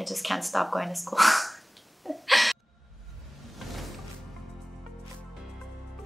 I just can't stop going to school.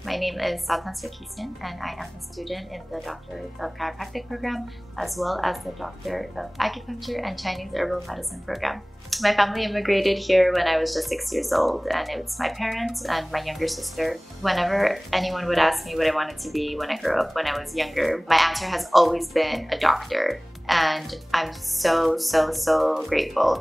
My name is Sathan Sarkissyan and I am a student in the Doctorate of Chiropractic program as well as the Doctor of Acupuncture and Chinese Herbal Medicine program. My family immigrated here when I was just six years old and it was my parents and my younger sister. Whenever anyone would ask me what I wanted to be when I grew up when I was younger, my answer has always been a doctor. And I'm so, so, so grateful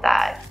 that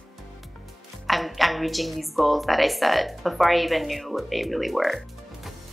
I'm, I'm reaching these goals that I set before I even knew what they really were.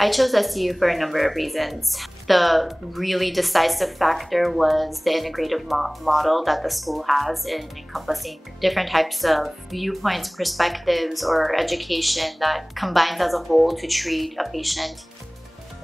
I chose SCU for a number of reasons. The really decisive factor was the integrative mo model that the school has in encompassing different types of viewpoints, perspectives, or education that combines as a whole to treat a patient.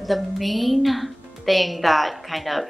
The main thing that kind of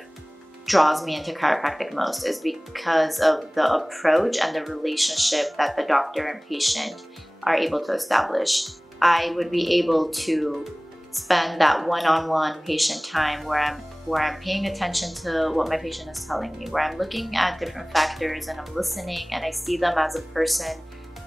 draws me into chiropractic most is because of the approach and the relationship that the doctor and patient are able to establish. I would be able to spend that one-on-one patient time where I'm where I'm paying attention to what my patient is telling me, where I'm looking at different factors and I'm listening and I see them as a person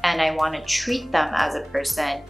and I want to treat them as a person.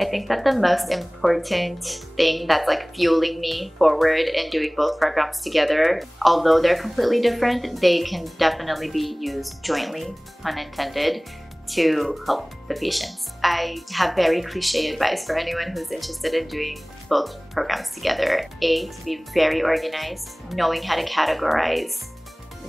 I think that the most important thing that's like fueling me forward in doing both programs together, although they're completely different, they can definitely be used jointly, pun intended, to help the patients. I have very cliche advice for anyone who's interested in doing both programs together. A, to be very organized, knowing how to categorize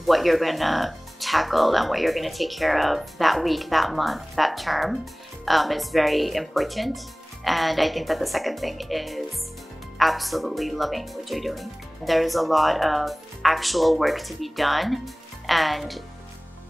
what you're gonna tackle and what you're gonna take care of that week, that month, that term um, is very important. And I think that the second thing is absolutely loving what you're doing. There's a lot of actual work to be done and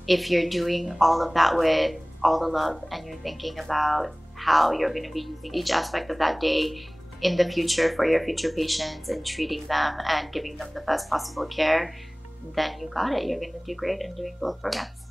if you're doing all of that with all the love and you're thinking about how you're going to be using each aspect of that day in the future for your future patients and treating them and giving them the best possible care, then you got it. You're going to do great in doing both programs.